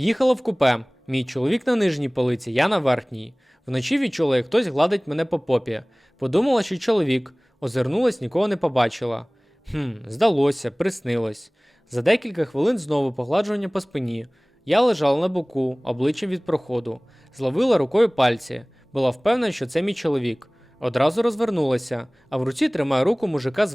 Їхала в купе. Мій чоловік на нижній полиці, я на верхній. Вночі відчула, як хтось гладить мене по попі. Подумала, що чоловік. Озирнулась, нікого не побачила. Хм, здалося, приснилось. За декілька хвилин знову погладжування по спині. Я лежала на боку, обличчям від проходу, зловила рукою пальці, була впевнена, що це мій чоловік. Одразу розвернулася, а в руці тримає руку мужика з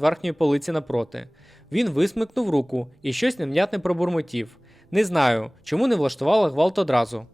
верхньої полиці напроти. Він висмикнув руку і щось невнятне пробурмотів. Не знаю, чому не влаштувала гвалт одразу.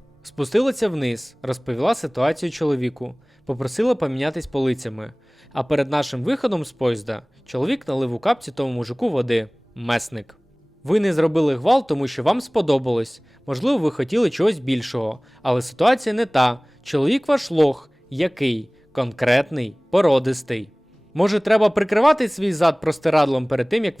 Спустилася вниз, розповіла ситуацію чоловіку, попросила помінятись полицями. А перед нашим виходом з поїзда чоловік налив у капці тому мужику води. Месник. Ви не зробили гвалт, тому що вам сподобалось. Можливо, ви хотіли чогось більшого, але ситуація не та. Чоловік ваш лох, який конкретний, породистий. Може, треба прикривати свій зад простирадлом перед тим, як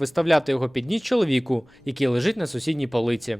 виставляти його під ніс чоловіку, який лежить на сусідній полиці.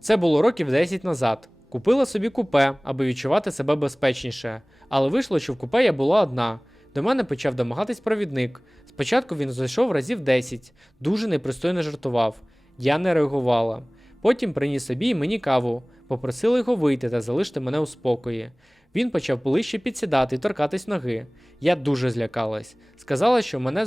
Це було років 10 назад. Купила собі купе, аби відчувати себе безпечніше, але вийшло, що в купе я була одна. До мене почав домагатись провідник. Спочатку він зайшов разів 10, дуже непристойно жартував. Я не реагувала. Потім приніс собі і мені каву, попросила його вийти та залишити мене у спокої. Він почав ближче підсідати і торкатись ноги. Я дуже злякалась. Сказала, що мене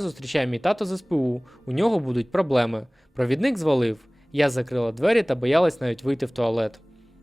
зустрічає мій тато з СПУ, у нього будуть проблеми. Провідник звалив. Я закрила двері та боялась навіть вийти в туалет.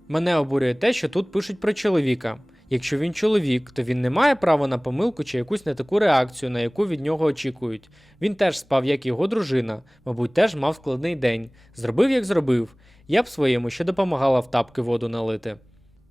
Мене обурює те, що тут пишуть про чоловіка. Якщо він чоловік, то він не має права на помилку чи якусь не таку реакцію, на яку від нього очікують. Він теж спав, як його дружина, мабуть, теж мав складний день. Зробив, як зробив. Я б своєму ще допомагала в тапки воду налити.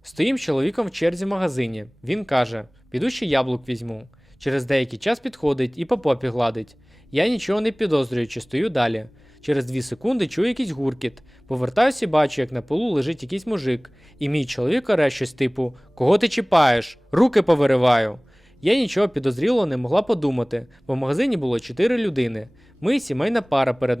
Стоїм з чоловіком в черзі в магазині. Він каже: піду ще яблук візьму. Через деякий час підходить і по попі гладить. Я нічого не підозрюю, чи стою далі. Через дві секунди чую якийсь гуркіт. Повертаюся і бачу, як на полу лежить якийсь мужик, і мій чоловік оре щось типу: Кого ти чіпаєш? Руки повириваю. Я нічого підозрілого не могла подумати, бо в магазині було чотири людини. Ми сімейна пара перед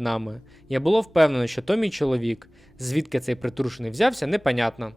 нами. Я була впевнена, що то мій чоловік. Звідки цей притрушений взявся, непонятно.